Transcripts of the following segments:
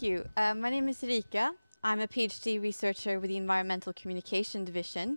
you. Uh, my name is Rika. I'm a PhD researcher with the Environmental Communication Division.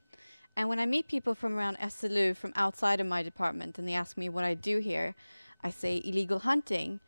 And when I meet people from around SLU from outside of my department and they ask me what I do here, I say illegal hunting,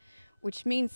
which means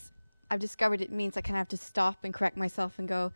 I've discovered it means I kind of have to stop and correct myself and go,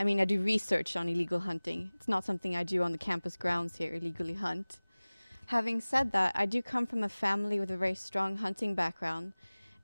I mean, I do research on illegal hunting. It's not something I do on the campus grounds here, illegally hunt. Having said that, I do come from a family with a very strong hunting background,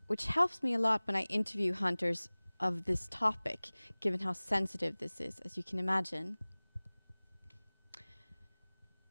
which helps me a lot when I interview hunters of this topic, given how sensitive this is, as you can imagine.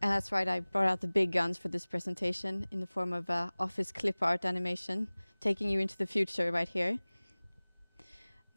And that's why I brought out the big guns for this presentation in the form of uh, office clip art animation, taking you into the future right here.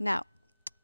Now,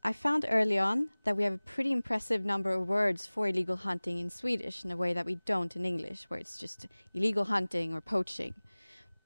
I found early on that we have a pretty impressive number of words for illegal hunting in Swedish in a way that we don't in English, where it's just illegal hunting or poaching.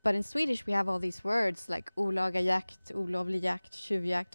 But in Swedish, we have all these words like olaga jakt, olovlig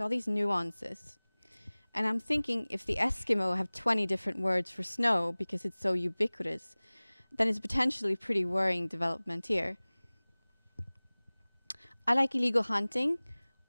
all these nuances. And I'm thinking if the Eskimo have 20 different words for snow because it's so ubiquitous, and it's potentially a pretty worrying development here. I like illegal hunting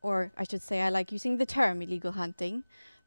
or I should say, I like using the term illegal hunting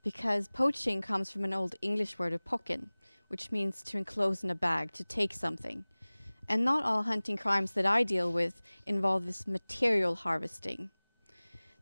because poaching comes from an old English word of pocken, which means to enclose in a bag, to take something. And not all hunting crimes that I deal with involve this material harvesting.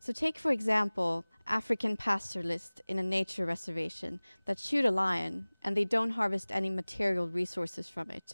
So take, for example, African pastoralists in a nature reservation that shoot a lion and they don't harvest any material resources from it,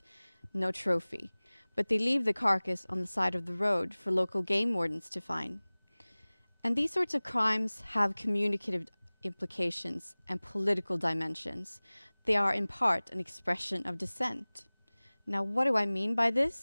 no trophy, but they leave the carcass on the side of the road for local game wardens to find. And these sorts of crimes have communicative implications and political dimensions. They are, in part, an expression of dissent. Now, what do I mean by this?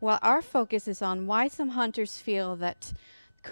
Well, our focus is on why some hunters feel that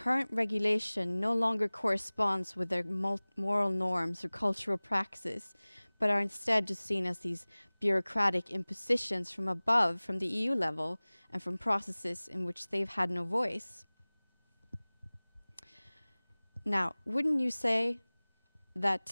current regulation no longer corresponds with their moral norms or cultural practices, but are instead seen as these bureaucratic impositions from above, from the EU level, and from processes in which they've had no voice. Now, wouldn't you say that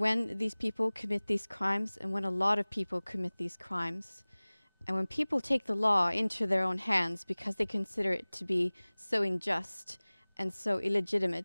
when these people commit these crimes, and when a lot of people commit these crimes, and when people take the law into their own hands because they consider it to be so unjust and so illegitimate,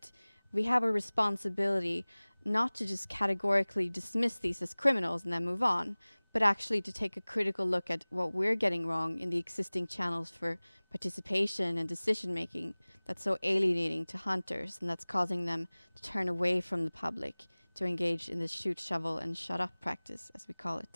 we have a responsibility not to just categorically dismiss these as criminals and then move on, but actually to take a critical look at what we're getting wrong in the existing channels for participation and decision making that's so alienating to hunters, and that's causing them to turn away from the public to engage in the shoot, shovel, and shut up practice, as we call it.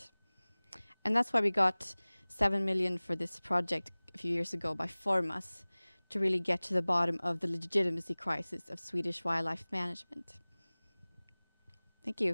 And that's why we got seven million for this project a few years ago by Formas to really get to the bottom of the legitimacy crisis of Swedish wildlife management. Thank you.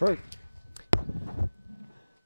Good.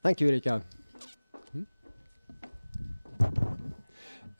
Thank you, Erica.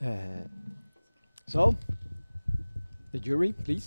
Uh, so, the jury, please.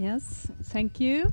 Yes, thank you.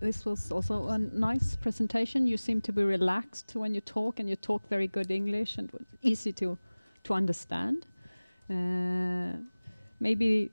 This was also a nice presentation. You seem to be relaxed when you talk, and you talk very good English and easy to, to understand. Uh, maybe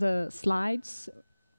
the slides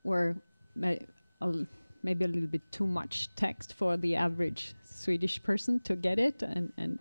were may, um, maybe a little bit too much text for the average Swedish person to get it, and, and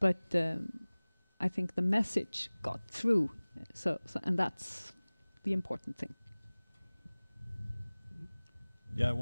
but uh, I think the message got through so, so, and that's the important thing.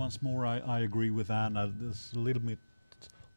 Once more, I, I agree with Anna. There's a little bit,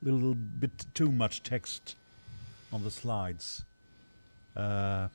little bit too much text on the slides. Uh,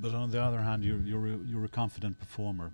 but on the other hand, you're, you're, a, you're a confident performer,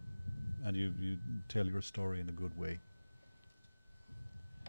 and you, you tell your story in a good way.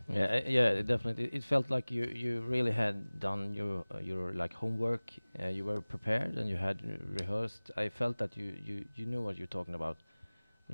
Yeah, eh, yeah, definitely. It felt like you, you really had done your your like homework. Uh, you were prepared and you had rehearsed. I felt that you, you, you knew what you're talking about,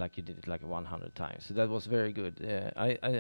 like you did like 100 times. So that was very good. Uh, I, I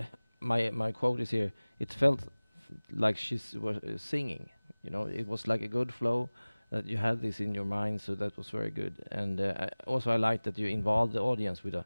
my my quote is here. It felt like she was uh, singing. You know, it was like a good flow that you had this in your mind. So that was very good. And uh, also I like that you involved the audience with a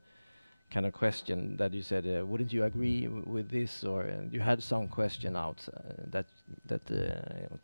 kind of question that you said, uh, wouldn't you agree with this? Or uh, you had some question out uh, that that uh,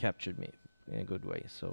captured me in a good way. So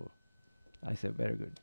I said, very good.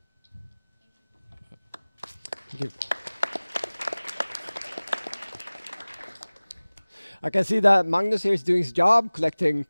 I can see that Magnus is doing his job, collecting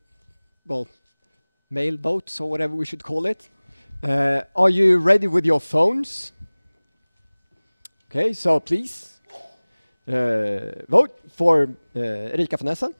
well, mail boats or whatever we should call it. Uh, are you ready with your phones? Okay, so please uh, vote for uh, Emil Katanasan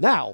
now.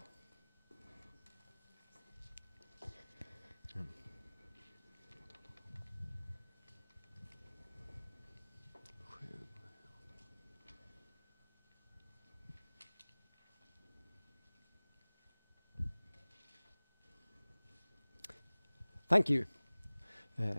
Thank you. Uh,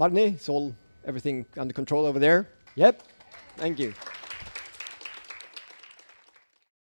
Magni, it's all everything under control over there? Yes? Thank you.